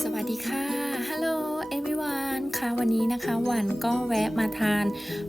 สวัสดีค่ะฮัลโหล everyone ค่ะวันนี้นะคะวันก็แวะมาทาน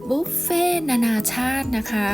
บุฟเฟ่ต์นานาชาตินะคะ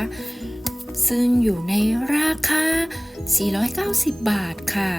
ซึ่งอยู่ในราคา 490 บาทค่ะ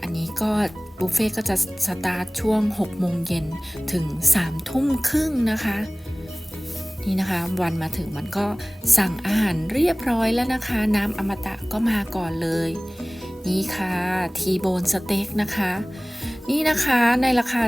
อันนี้ก็บุฟเฟ่ต์ก็จะสตาร์ทช่วง 6 โมงเย็นถึง 3 ทุ่มครึ่งนะคะ นี่นะคะวันมาถึงมันก็สั่งอาหารเรียบร้อยแล้วนะคะ น้ำอมตะก็มาก่อนเลย นี่ค่ะทีโบนสเต็กนะคะ นี่นะคะในราคา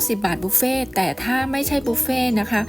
490 บาทบุฟเฟ่แต่ถ้าไม่ใช่บุฟเฟ่นะคะ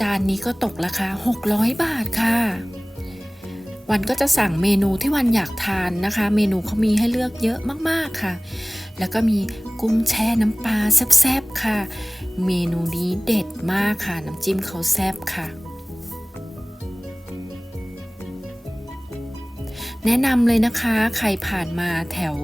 จานนี้ก็ตกราคา 600 บาทค่ะ วันก็จะสั่งเมนูที่วันอยากทานนะคะ เมนูเขามีให้เลือกเยอะมากๆค่ะ แล้วก็มีกุ้งแช่น้ำปลาแซ่บๆค่ะ เมนูนี้เด็ดมากค่ะ น้ำจิ้มเขาแซ่บค่ะแนะนำเลยนะคะ ใครผ่านมาแถว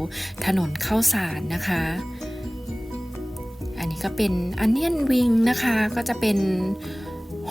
ถนนเข้าสารนะคะ ก็เป็นอันเนียนวิงนะคะ ก็จะเป็น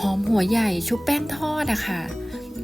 หอมหัวใหญ่ชุบแป้งทอดอะค่ะ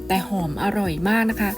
แต่หอมอร่อยมากนะคะ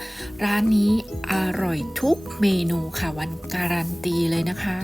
ร้านนี้อร่อยทุกเมนูค่ะวันการันตีเลยนะคะ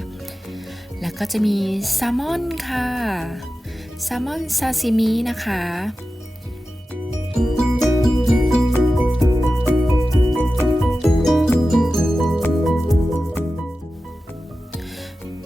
แล้วก็จะมีแซลมอนค่ะแซลมอนซาซิมินะคะ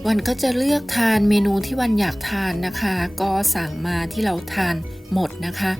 วันก็จะเลือกทานเมนูที่วันอยากทานนะคะ ก็สั่งมาที่เราทานหมดนะคะ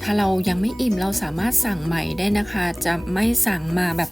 ถ้าเรายังไม่อิ่มเราสามารถสั่งใหม่ได้นะคะ จะไม่สั่งมาแบบ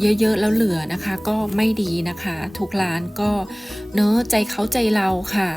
เยอะๆแล้วเหลือนะคะ ก็ไม่ดีนะคะ ทุกร้านก็เนอะใจเขาใจเราค่ะ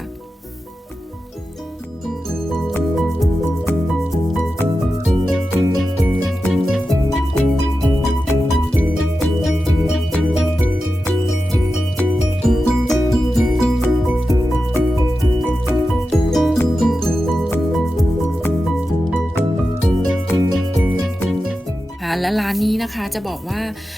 และร้านนี้นะคะจะบอกว่า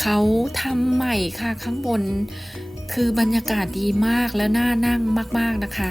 เขาทำใหม่ค่ะข้างบน คือบรรยากาศดีมากและน่านั่งมาก ๆนะคะ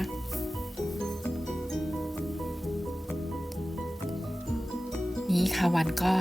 นี่ค่ะวันก็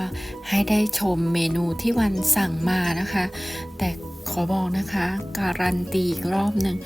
ให้ได้ชมเมนูที่วันสั่งมานะคะ แต่ขอบอกนะคะการันตีอีกรอบหนึ่ง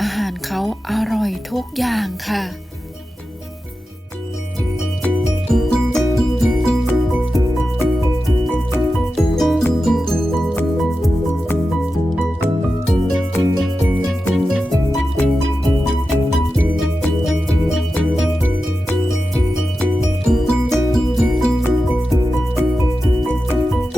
อาหารเขาอร่อยทุกอย่างค่ะ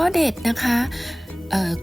ก็เด็ดนะคะ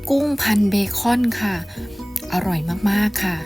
กุ้งพันเบคอนค่ะ อร่อยมาก ๆ ค่ะ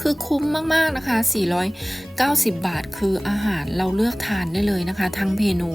คือคุ้มมาก ๆ นะคะ 490 บาทคืออาหารเราเลือกทานได้เลยนะคะ ทั้งเมนู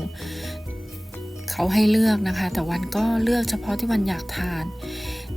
เขาให้เลือกนะคะ แต่วันก็เลือกเฉพาะที่วันอยากทาน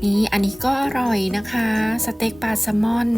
นี้อันนี้ก็อร่อยนะคะ สเต็กปลาแซลมอน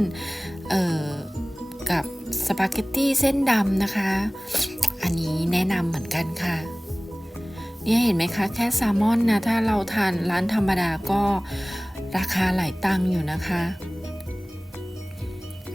เอ่อ กับสปาเกตตี้เส้นดำนะคะ แนะนำเหมือนกันค่ะ เนี่ยเห็นไหมคะ แค่แซลมอนนะ ถ้าเราทานร้านธรรมดาก็ราคาหลายตังค์อยู่นะคะ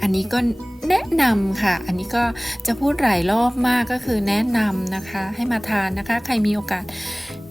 อันนี้ก็แนะนำค่ะ อันนี้ก็จะพูดหลายรอบมากก็คือแนะนำนะคะ ให้มาทานนะคะ ใครมีโอกาส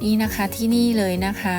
นี่นะคะที่นี่เลยนะคะ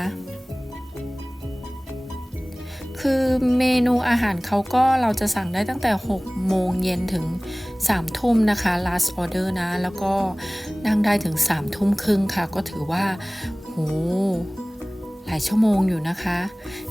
คือเมนูอาหารเขาก็เราจะสั่งได้ตั้งแต่ 6 โมงเย็นถึง 3 ทุ่มนะคะ last order นะ แล้วก็นั่งได้ถึง 3 ทุ่มครึ่งค่ะ ก็ถือว่าโหหลายชั่วโมงอยู่นะคะ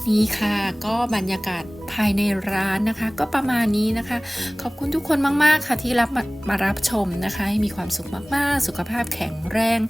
นี่ค่ะก็บรรยากาศภายในร้านนะคะ ก็ประมาณนี้นะคะ ขอบคุณทุกคนมาก ๆ ค่ะที่รับมามารับชมนะคะ ให้มีความสุขมาก ๆ สุขภาพแข็งแรง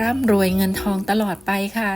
ร่ำรวยเงินทองตลอดไปค่ะ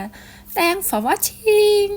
Thanks for watching